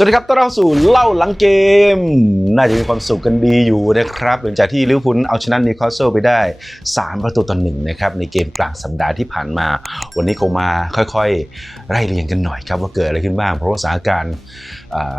สวัสดีครับ ต้อนรับสู่เล่าหลังเกม น่าจะมีความสุขกันดีอยู่นะครับ หลังจากที่ลิเวอร์พูลเอาชนะนิวคาสเซิลไปได้ 3 ประตูต่อหนึ่งนะครับ ในเกมกลางสัปดาห์ที่ผ่านมา วันนี้คงมาค่อยๆ ไล่เรียงกันหน่อยครับว่าเกิดอะไรขึ้นบ้าง เพราะว่าสถานการณ์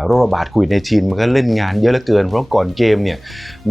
โรคระบาดโควิดในทีมันก็เล่นงานเยอะเหลือเกิน เพราะก่อนเกมเนี่ย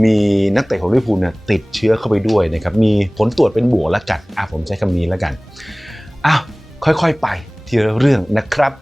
มีนักเตะของลิเวอร์พูลเนี่ยติดเชื้อเข้าไปด้วยนะครับ มีผลตรวจเป็นบวกแล้วกันอะผมใช้คำนี้แล้วกันอ้าวค่อยๆ ไปทีละเรื่องนะครับ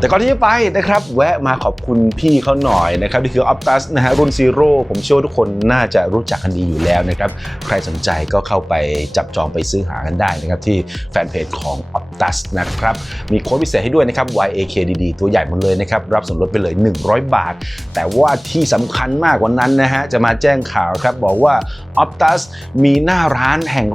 แต่ก่อนที่จะไปนะครับแวะมาขอบคุณพี่เขาหน่อยนะครับนี่คือ Optus นะฮะรุ่นซีโร่ผมเชื่อว่าทุกคนน่าจะรู้จักกันดีอยู่แล้วนะครับใครสนใจก็เข้าไปจับจองไปซื้อหากันได้นะครับที่แฟนเพจของ Optus นะครับมีโค้ดพิเศษให้ด้วยนะครับ YAKDD ตัวใหญ่หมดเลยนะครับรับส่วนลดไปเลย 100 บาท แต่ว่าที่สำคัญมากกว่านั้นนะฮะจะมาแจ้งข่าวครับบอกว่า Optus มีหน้าร้านแห่ง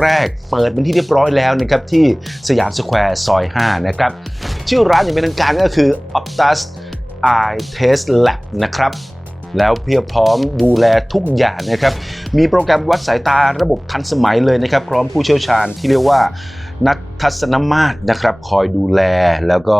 แรก เปิดเป็นที่เรียบร้อยแล้วนะครับที่สยามสแควร์ซอย5นะครับชื่อร้านอย่างเป็นทางการก็คือ Optus Eye Test Lab นะครับแล้วเพียบพร้อมดูแลทุกอย่างนะครับ มีโปรแกรมวัดสายตาระบบทันสมัยเลยนะครับ พร้อมผู้เชี่ยวชาญที่เรียกว่านักทัศนมาตรนะครับ คอยดูแลแล้วก็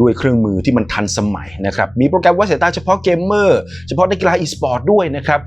ด้วยเครื่องมือที่มันทันสมัยนะครับ มีโปรแกรมวัดสายตาเฉพาะเกมเมอร์เฉพาะนักกีฬาอีสปอร์ตด้วยนะครับ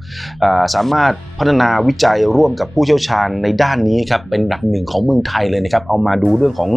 สามารถพัฒนาวิจัยร่วมกับผู้เชี่ยวชาญในด้านนี้ครับเป็นอันดับหนึ่งของเมืองไทยเลยนะครับเอามาดูเรื่องของ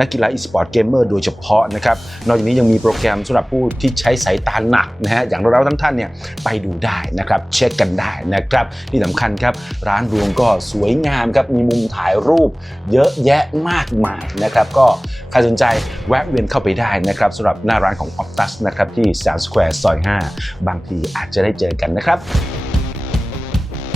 นักกีฬาอีสปอร์ตเกมเมอร์โดยเฉพาะนะครับนอกจากนี้ยังมีโปรแกรมสำหรับผู้ที่ใช้สายตาหนักนะฮะอย่างเราทั้งท่านเนี่ยไปดูได้นะครับเช็คกันได้นะครับที่สำคัญครับร้านรวงก็สวยงามครับมีมุมถ่ายรูป เยอะแยะมากมายนะครับก็ใครสนใจแวะเวียนเข้าไปได้นะครับสำหรับหน้าร้านของ Optus นะครับที่สามสแควร์ซอย 5 บางทีอาจจะได้เจอกันนะครับ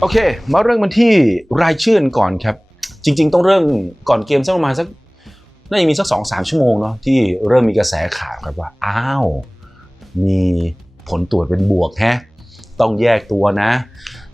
โอเค มาเริ่มกันที่รายชื่อก่อนครับ จริง ๆ ต้องเริ่มก่อนเกมสักประมาณสักน่าจะมีสักสองสามชั่วโมงเนาะที่เริ่มมีกระแสข่าวครับว่า อ้าว มีผลตรวจเป็นบวกแฮะต้องแยกตัวนะ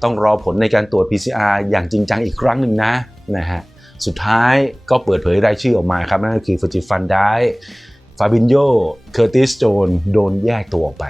ต้องรอผลในการตรวจ PCR อย่างจริงจังอีกครั้งหนึ่งนะนะฮะ สุดท้ายก็เปิดเผยรายชื่อออกมาครับ นั่นก็คือฟ i จิฟันได้ฟาบินโยเคอร์ติสโจนโดนแยกตัวออกไป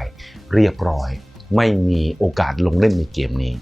เรียบร้อย ไม่มีโอกาสลงเล่นในเกมนี้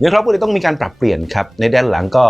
ยังครับก็เลยต้องมีการปรับเปลี่ยนครับ ในด้านหลังก็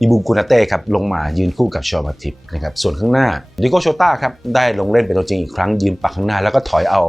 อิบูกุนาเต้ครับลงมายืนคู่กับชอมาทิปนะครับส่วนข้างหน้าดิโกโชต้าครับได้ลงเล่นเป็นตัวจริงอีกครั้งยืนปักข้างหน้า แล้วก็ถอยเอา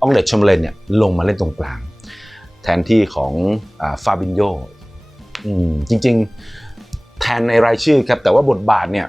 อองเลตชมเลนเนี่ยลงมาเล่นตรงกลาง แทนที่ของฟาบินโยจริง ๆ แทนในรายชื่อครับแต่ว่าบทบาทเนี่ย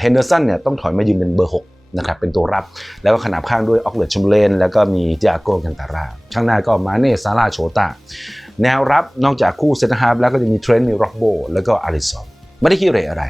เฮนเดอร์สันเนี่ยต้องถอยมายืนเป็นเบอร์ 6นะครับเป็นตัวรับแล้วก็ขนาบข้างด้วยออกเลตชมเลน แล้วก็มีเจาโกกันตาราข้างหน้าก็มาเน่ซาร่าโชตาแนวรับนอกจากคู่เซนต์ฮาร์แล้วก็จะมีเทรนต์มีร็อกโบแล้วก็อาริสันไม่ได้ขี้เหร่อะไร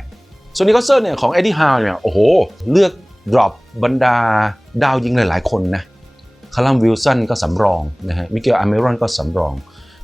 ส่วนนิโคลเซอร์เนี่ยของเอ็ดดี้ฮาวเนี่ยโอ้โห เลือกดรอปบรรดาดาวยิงหลาย ๆ คนนะคารัมวิลสันก็สำรองนะฮะมิเกลอาร์เมรอนก็สำรอง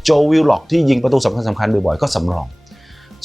โจวิลล็อกที่ยิงประตูสำคัญสำคัญบ่อยๆก็สำรอง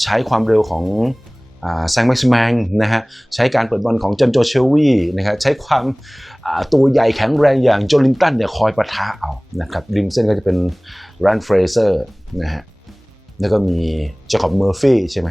ใช้ความเร็วของแซงแม็กซ์แมงนะฮะใช้การเปิดบอลของจอนโจเชลวี่นะครับใช้ความตัวใหญ่แข็งแรงอย่างโจลินตันเนี่ยคอยประทะเอานะครับริมเส้นก็จะเป็นแรนเฟรเซอร์นะฮะแล้วก็มีเจคอบเมอร์ฟี่ใช่ไหม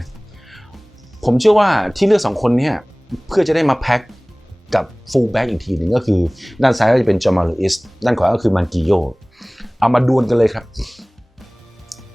ผมเชื่อว่าที่เลือกสองคนเนี่ยเพื่อจะได้มาแพ็คกับฟูลแบ็กอีกทีหนึ่งก็คือ ด้านซ้ายก็จะเป็นจอมาลูอิสด้านขวาก็คือมันกิโยเอามาดวลกันเลยครับ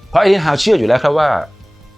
เพราะไอ้ฮาวเชื่ออยู่แล้วครับว่า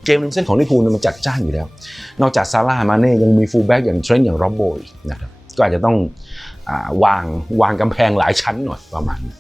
เกมริมเส้นของลิเวอร์พูลมันจัดจ้านอยู่แล้ว นอกจากซาร่ามาเน่ยังมีฟูลแบ็กอย่างเทรนต์อย่างร็อบโบอีกนะครับก็อาจจะต้องอวางวางกำแพงหลายชั้นหน่อยประมาณนั้น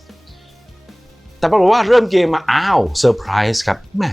แต่ปรากฏว่าเริ่มเกมมาอ้าวเซอร์ไพรส์ครับแหม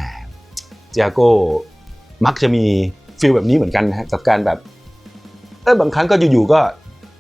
เจียโก้มักจะมีฟีลแบบนี้เหมือนกันนะกับการแบบเออบางครั้งก็อยู่ๆก็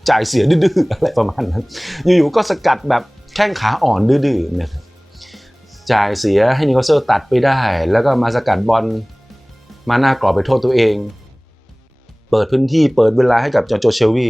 จ่ายเสียดื้อๆอะไรประมาณนั้น อยู่ๆก็สกัดแบบแข้งขาอ่อนดื้อๆนะครับจ่ายเสียให้นิโคเซอร์ตัดไปได้ แล้วก็มาสกัดบอล มาหน้ากรอบไปโทษตัวเอง เปิดพื้นที่เปิดเวลาให้กับจอโจเชลวี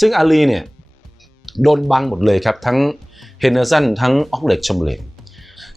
ซึ่งอาลีเนี่ยโดนบังหมดเลยครับทั้งเฮนเดอร์สันทั้งออกเล็กชมเลน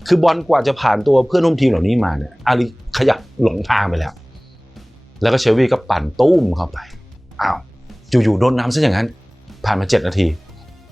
คือบอลกว่าจะผ่านตัวเพื่อนร่วมทีมเหล่านี้มาเนี่ยอาลีขยับหลงทางไปแล้ว แล้วก็เชลวีก็ปั่นตุ้มเข้าไปอ้าวอยู่ๆโดนน้ำซะอย่างนั้น ผ่านมา 7 นาที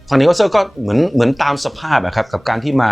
ฝั่งนี้ก็เซอร์ก็เหมือนเหมือนตามสภาพอะครับกับการที่มา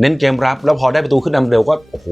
เน้นเกมรับ แล้วพอได้ประตูขึ้นนำเร็วก็โอ้โห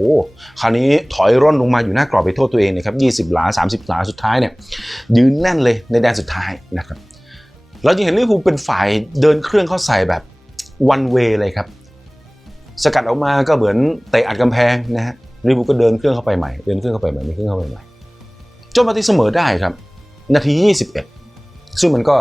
คราวนี้ถอยร่นลงมาอยู่หน้ากรอบไปโทษตัวเองนะครับ 20 หลา 30 หลาสุดท้ายเนี่ยยืนแน่นเลยในแดนสุดท้ายนะครับเราจะเห็นลิเวอร์พูลเป็นฝ่ายเดินเครื่องเข้าใส่แบบวันเวเลยครับ สกัดออกมาก็เหมือนเตะอัดกำแพงนะฮะลิเวอร์พูลก็เดินเครื่องเข้าไปใหม่เดินเครื่องเข้าไปใหม่เดินเครื่องเข้าไปใหม่จนมาตีเสมอได้ครับ นาที 21 ซึ่งมันก็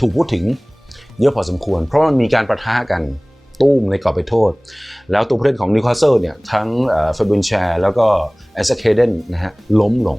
ถูกพูดถึง เยอะพอสมควร เพราะมันมีการประทะกันตุ้มในกรอบไปโทษ แล้วตัวผู้เล่นของนิวคาสเซิลเนี่ยทั้งเฟอร์บูนแชร์แล้วก็แอสเคเดนนะฮะล้มลง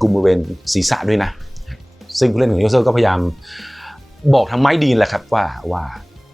กลุ่มบริเวณศีรษะด้วยนะ ซึ่งผู้เล่นของนิวคาสเซิลก็พยายามบอกทางไม้ดีนแหละครับว่าว่า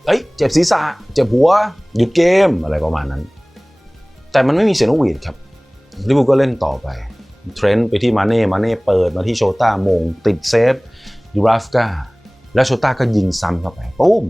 เอ้ยเจ็บศีรษะ เจ็บหัว หยุดเกมอะไรประมาณนั้น แต่มันไม่มีเสียงนกหวีดครับลิเวอร์พูลก็เล่นต่อไป เทรนต์ไปที่มาเน่ มาเน่เปิดมาที่โชต้ามง ติดเซฟยูราฟกา แล้วโชต้าก็ยิงซ้ำเข้าไปปุ้ม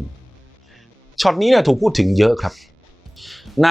ช็อตนี้เนี่ยถูกพูดถึงเยอะครับ ใน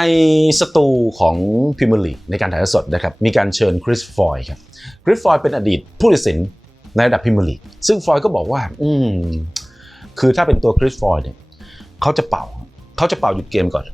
สตูของพิมลีในการถ่ายทอดสดนะครับมีการเชิญคริสฟอยครับคริสฟอยเป็นอดีตผู้ตัดสินในระดับพิมลีซึ่งฟอยก็บอกว่า อืมคือถ้าเป็นตัวคริสฟอยเนี่ยเขาจะเป่าเขาจะเป่าหยุดเกมก่อน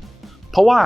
เพราะว่า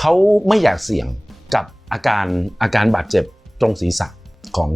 เขาไม่อยากเสี่ยงกับอาการอาการบาดเจ็บตรงศีรษะของ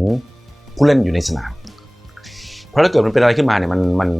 ผู้เล่นอยู่ในสนาม เพราะถ้าเกิดมันเป็นอะไรขึ้นมาเนี่ยมันมัน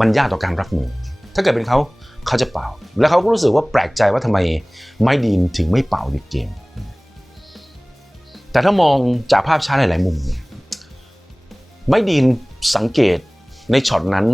มันยากต่อการรับมือ ถ้าเกิดเป็นเขาเขาจะเป่า แล้วเขาก็รู้สึกว่าแปลกใจว่าทำไมไม่ดีนถึงไม่เป่าหยุดเกม แต่ถ้ามองจากภาพช้าหลาย ๆ มุมเนี่ยไม่ดีนสังเกตในช็อตนั้น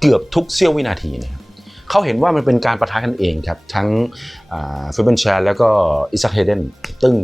เกือบทุกเสี้ยววินาทีนะครับเขาเห็นว่ามันเป็นการประทะกันเองครับ ทั้งฟิเบนชร์แล้วก็อิซักเฮเดนตึ้ง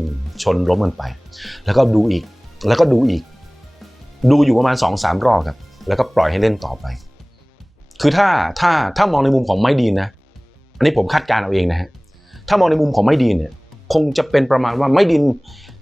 ชนล้มกันไป แล้วก็ดูอีกแล้วก็ดูอีก ดูอยู่ประมาณ2อสามรอบครับ แล้วก็ปล่อยให้เล่นต่อไป คือถ้าถ้าถ้ามองในมุมของไม่ดีนะ อันนี้ผมคาดการณ์เอาเองนะฮะถ้ามองในมุมของไม่ดีเนี่ย คงจะเป็นประมาณว่าไม่ดิน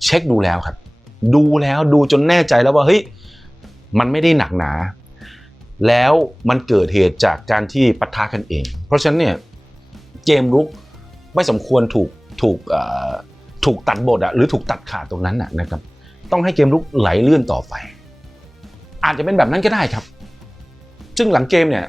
เช็คดูแล้วครับ ดูแล้วดูจนแน่ใจแล้วว่าเฮ้ยมันไม่ได้หนักหนา แล้วมันเกิดเหตุจากการที่ปะทะกันเอง เพราะฉะนั้นเนี่ยเกมลุกไม่สมควรถูกถูกถูกตัดบทอะหรือถูกตัดขาดตรงนั้นอะนะครับ ต้องให้เกมลุกไหลเลื่อนต่อไป อาจจะเป็นแบบนั้นก็ได้ครับ ซึ่งหลังเกมเนี่ย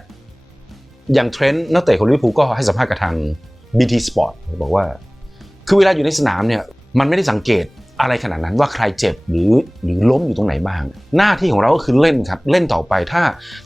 อย่างเทรนต์นักเตะของลิเวอร์พูลก็ให้สัมภาษณ์กับทาง BT Sport บอกว่า คือเวลาอยู่ในสนามเนี่ย มันไม่ได้สังเกตอะไรขนาดนั้นว่าใครเจ็บหรือหรือล้มอยู่ตรงไหนบ้าง หน้าที่ของเราก็คือเล่นครับ เล่นต่อไปถ้า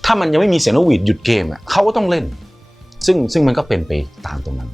ถ้ามันยังไม่มีเสียงนกหวีดหยุดเกมอะเขาก็ต้องเล่น ซึ่งซึ่งมันก็เป็นไปตามตรงนั้น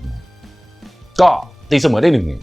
ก็ตีเสมอได้หนึ่งหนึ่ง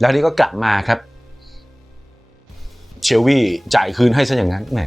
แล้วนี้ก็กลับมาครับ ลวี่จ่ายคืนให้ซะอย่างนั้นแหม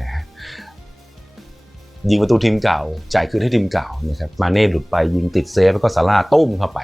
ยิงประตูทีมเก่า จ่ายคืนให้ทีมเก่านะครับมาเน่หลุดไปยิงติดเซฟแล้วก็ซาร่าตุ้มเข้าไป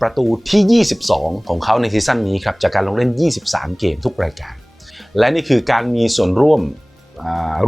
ประตูที่ 22 ของเขาในซีซั่นนี้ครับจากการลงเล่น 23 เกมทุกรายการ และนี่คือการมีส่วนร่วม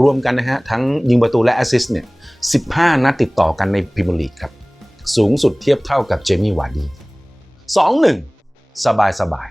ร่วมกันนะฮะทั้งยิงประตูและแอสซิสต์เนี่ย 15 นัดติดต่อกันในพรีเมียร์ลีกครับ สูงสุดเทียบเท่ากับเจมี่วาร์ดี 2-1 สบายสบาย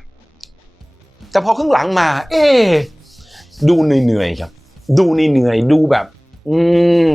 แต่พอข้างหลังมา เอ๊ดูเหนื่อยๆครับ ดูเหนื่อยๆดูแบบ อืม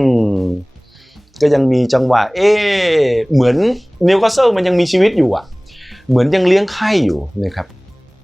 ก็ยังมีจังหวะ เอ๊เหมือนนิวคาสเซิลมันยังมีชีวิตอยู่อะ เหมือนยังเลี้ยงไข่อยู่นะครับ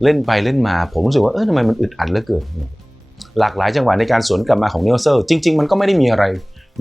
เล่นไปเล่นมาผมรู้สึกว่าเออทำไมมันอึดอัดเหลือเกินหลากหลายจังหวะในการสวนกลับมาของนิวคาสเซิลจริง ๆ มันก็ไม่ได้มีอะไร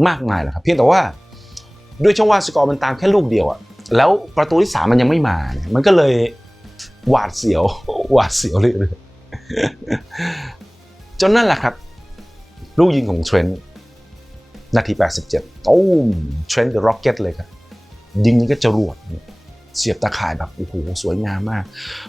มากมายหรอกครับ เพียงแต่ว่าด้วยช่วงว่าสกอร์มันตามแค่ลูกเดียวอะแล้วประตูที่สามมันยังไม่มาเนี่ยมันก็เลย หวาดเสียว หวาดเสียวเรื่อยๆจนนั่นแหละครับ ลูกยิงของเทรนต์นาที 87ตุ้มเทรนด์เดอะร็อกเก็ตเลยครับ ยิงนี้ก็จรวดเสียบตะข่ายแบบโอ้โหสวยงามมาก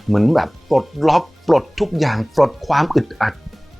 เหมือนแบบปลดล็อกปลดทุกอย่าง ปลดความอึดอัด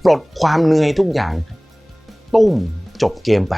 ปลดความเหนื่อยทุกอย่าง ตุ้มจบเกมไป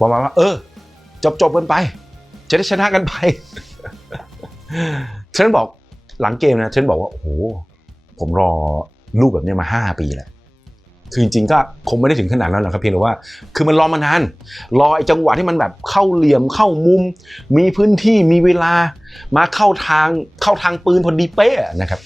ประมาณว่า เออ จบจบกันไป จะได้ชนะกันไปเทรนด์บอก หลังเกมนะเทรนบอกว่าโอ้โหผมรอลูกแบบนี้มา 5 ปีแล้วคือจริงๆก็คงไม่ได้ถึงขนาดนั้นหรอกครับเพียงแต่ว่า คือมันรอมานาน รอไอ้จังหวะที่มันแบบเข้าเหลี่ยมเข้ามุม มีพื้นที่มีเวลามาเข้าทางเข้าทางปืนพอดีเป๊ะนะครับ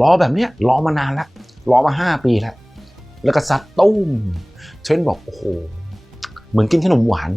รอแบบเนี้ยรอมานานแล้วรอมาห้าปีแล้วแล้วก็ซัดตุ้มเทรนบอกโอ้โหเหมือนกินขนมหวาน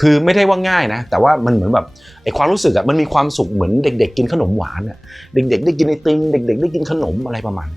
คือไม่ได้ว่าง่ายนะ แต่ว่ามันเหมือนแบบไอความรู้สึกอะมันมีความสุขเหมือนเด็ก ๆ กินขนมหวานอะเด็ก ๆ ได้กินไอติมเด็ก ๆ ได้กินขนมอะไรประมาณ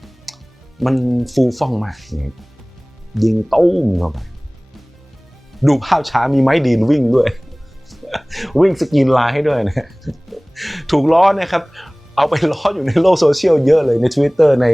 มันฟูฟ่องมากยิงตุ้มเข้าไปดูภาพช้ามีไม้ดีนวิ่งด้วย วิ่งสกรีนไลน์ให้ด้วยนะถูกล้อนะครับ เอาไปล้ออยู่ในโลกโซเชียลเยอะเลยใน Twitter ใน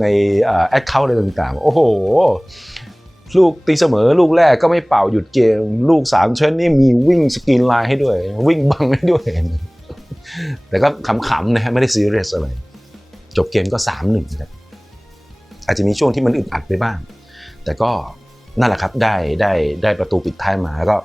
ในแอคเคาท์อะไรต่างๆ โอ้โห ลูกตีเสมอลูกแรกก็ไม่เป่าหยุดเกม ลูกสามเชนนี่มีวิ่งสกรีนไลน์ให้ด้วย วิ่งบังให้ด้วย แต่ก็ขำๆนะฮะไม่ได้ซีเรียสอะไร จบเกมก็3-1ครับอาจจะมีช่วงที่มันอึดอัดไปบ้าง แต่ก็นั่นแหละครับได้ได้ได้ประตูปิดท้ายมาแล้วก็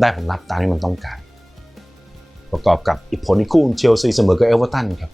ได้ผลลัพธ์ตามที่มันต้องการ ประกอบกับอีกผลอีกคู่เชลซีเสมอกับเอเวอร์ตันครับ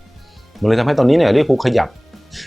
มันเลยทำให้ตอนนี้เนี่ยลิเวอร์พูลขยับ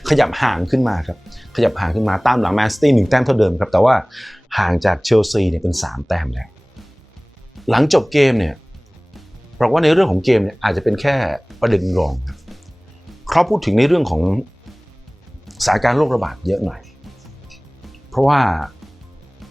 ขยับห่างขึ้นมาครับ ขยับห่างขึ้นมาตามหลังแมนซิตี้หนึ่งแต้มเท่าเดิมครับ แต่ว่าห่างจากเชลซีเนี่ยเป็นสามแต้มแล้ว หลังจบเกมเนี่ยบอกว่าในเรื่องของเกมเนี่ยอาจจะเป็นแค่ประเด็นรองครับเขาพูดถึงในเรื่องของสถานการณ์โรคระบาดเยอะหน่อย เพราะว่า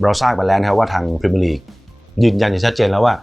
เราทราบไปแล้วนะครับว่าทางพรีเมียร์ลีกยืนยันอย่างชัดเจนแล้วว่า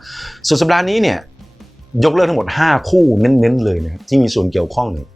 สุดสัปดาห์นี้เนี่ยยกเลิกทั้งหมด 5 คู่เน้นๆเลยนะที่มีส่วนเกี่ยวข้องเนี่ย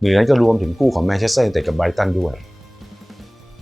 หนึ่งในนั้นก็รวมถึงคู่ของแมนเชสเตอร์ยูไนเต็ดกับไบรตันด้วย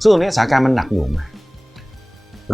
ซึ่งตรงนี้สถานการณ์มันหนักหน่วงมา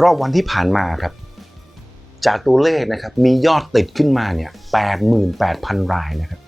รอบวันที่ผ่านมาครับ จากตัวเลขนะครับมียอดติดขึ้นมาเนี่ย88,000 รายนะครับ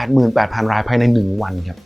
88,000 รายภายใน 1 วันครับ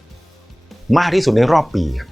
มากที่สุดในรอบปีครับ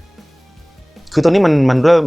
คือตอนนี้มันมันเริ่ม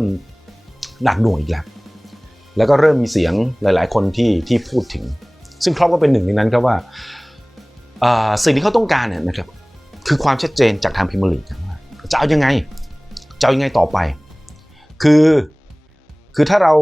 หนักหน่วงอีกแล้ว แล้วก็เริ่มมีเสียงหลาย ๆ คนที่ที่พูดถึง ซึ่งครอปก็เป็นหนึ่งในนั้นครับว่าสิ่งที่เขาต้องการเนี่ยนะครับ คือความชัดเจนจากทางพรีเมียร์ลีจะเอายังไง จะเอายังไงต่อไป คือคือถ้าเรา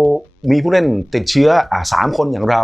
มีผู้เล่นติดเชื้ออ่าสามคนอย่างเรา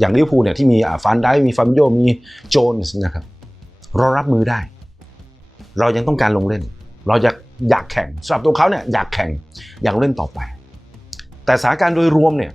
อย่างลิเวอร์พูลเนี่ยที่มีอ่าฟันได้มีฟาบิโยมีโจนส์นะครับเรารับมือได้ เรายังต้องการลงเล่น เราอยากอยากแข่งสำหรับตัวเขาเนี่ยอยากแข่งอยากเล่นต่อไป แต่สถานการณ์โดยรวมเนี่ย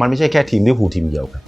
มันไม่ใช่แค่ทีมลิเวอร์พูลทีมเดียวครับ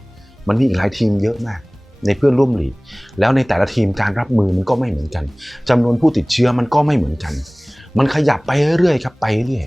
มันมีอีกหลายทีมเยอะมาก ในเพื่อนร่วมลีก แล้วในแต่ละทีมการรับมือมันก็ไม่เหมือนกันจำนวนผู้ติดเชื้อมันก็ไม่เหมือนกัน มันขยับไปเรื่อยๆครับไปเรื่อย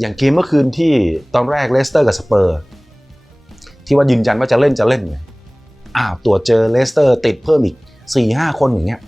อย่างเกมเมื่อคืนที่ตอนแรกเลสเตอร์กับสเปอร์ที่ว่ายืนยันว่าจะเล่นจะเล่นไงอ้าวตัวเจอเลสเตอร์ติดเพิ่มอีก4ี่ห้าคนอย่างเงี้ย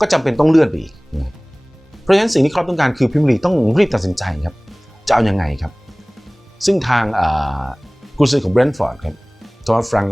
ก็จำเป็นต้องเลื่อนไปอีก เพราะฉะนั้นสิ่งที่ครอปต้องการคือพิมร์ลีต้องรีบตัดสินใจครับจะเอายังไงครับ ซึ่งทางกุญซือของเบรนท์ฟอร์ดครับโทมัสฟรัง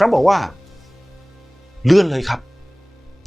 ก์ฟรังก์บอกว่า เลื่อนเลยครับ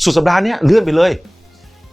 สุดสัปดาห์นี้เลื่อนไปเลย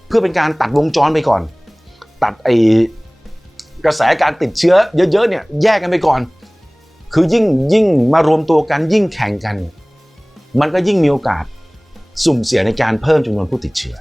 เพื่อเป็นการตัดวงจรไปก่อน ตัดไอกระแสการติดเชื้อเยอะๆเนี่ยแยกกันไปก่อน คือยิ่งยิ่งมารวมตัวกันยิ่งแข่งกัน มันก็ยิ่งมีโอกาสสุ่มเสี่ยงในการเพิ่มจำนวนผู้ติดเชื้อ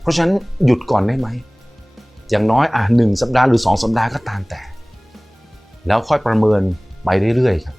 เพราะฉะนั้นหยุดก่อนได้ไหม อย่างน้อยอะหนึ่งสัปดาห์หรือสองสัปดาห์ก็ตามแต่ แล้วค่อยประเมินไปเรื่อยๆครับ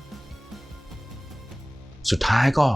สุดท้ายก็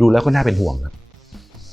ดูแล้วก็น่าเป็นห่วงครับ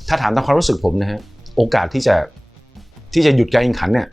ถ้าถามตามความรู้สึกผมนะฮะโอกาสที่จะที่จะหยุดการแข่งขันเนี่ย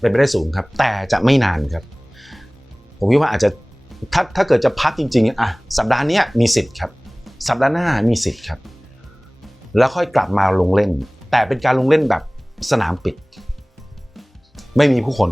เป็นไปได้สูงครับ แต่จะไม่นานครับ ผมคิดว่าอาจจะถ้าถ้าเกิดจะพักจริงๆอะสัปดาห์นี้มีสิทธิ์ครับ สัปดาห์หน้ามีสิทธิ์ครับ แล้วค่อยกลับมาลงเล่น แต่เป็นการลงเล่นแบบสนามปิด ไม่มีผู้คน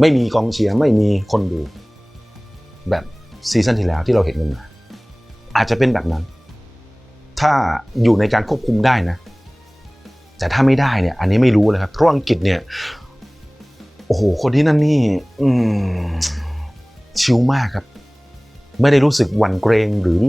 ไม่มีกองเชียร์ไม่มีคนดู แบบ ซีซั่นที่แล้วที่เราเห็นกันมาอาจจะเป็นแบบนั้น ถ้าอยู่ในการควบคุมได้นะ แต่ถ้าไม่ได้เนี่ย อันนี้ไม่รู้เลยครับเพราะอังกฤษเนี่ย โอ้โห คนที่นั่นนี่ อืมชิลมากครับ ไม่ได้รู้สึกหวั่นเกรงหรือ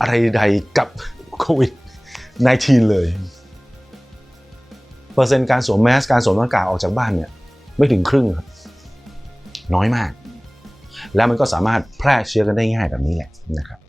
อะไรใดกับโควิด -19 เลย เปอร์เซ็นต์การสวมแมส การสวมหน้ากากออกจากบ้านเนี่ย ไม่ถึงครึ่งครับ น้อยมาก แล้วมันก็สามารถแพร่เชื้อกันได้ง่ายแบบนี้แหละนะครับ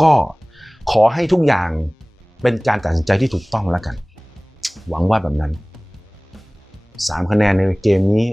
ก็ขอให้ทุกอย่างเป็นการตัดสินใจที่ถูกต้องแล้วกัน หวังว่าแบบนั้น3คะแนนในเกมนี้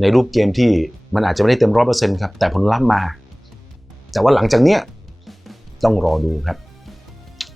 ในรูปเกมที่มันอาจจะไม่ได้เต็มร้อยเปอร์เซ็นต์ครับ แต่ผลลัพธ์มา แต่ว่าหลังจากเนี้ยต้องรอดูครับ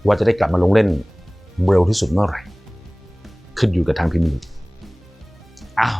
ว่าจะได้กลับมาลงเล่นเร็วที่สุดเมื่อไหร่ ขึ้นอยู่กับทางพิมพ์อ้าว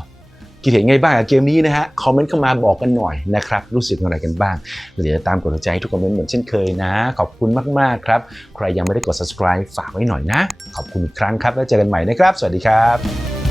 คิดเห็นไงบ้างกับเกมนี้นะฮะ คอมเมนต์เข้ามาบอกกันหน่อยนะครับ รู้สึกอะไรกันบ้าง เดี๋ยวจะตามกดหัวใจให้ทุกคอมเมนต์เหมือนเช่นเคยนะ ขอบคุณมากๆครับ ใครยังไม่ได้กด subscribe ฝากไว้หน่อยนะ ขอบคุณอีกครั้งครับ แล้วเจอกันใหม่นะครับ สวัสดีครับ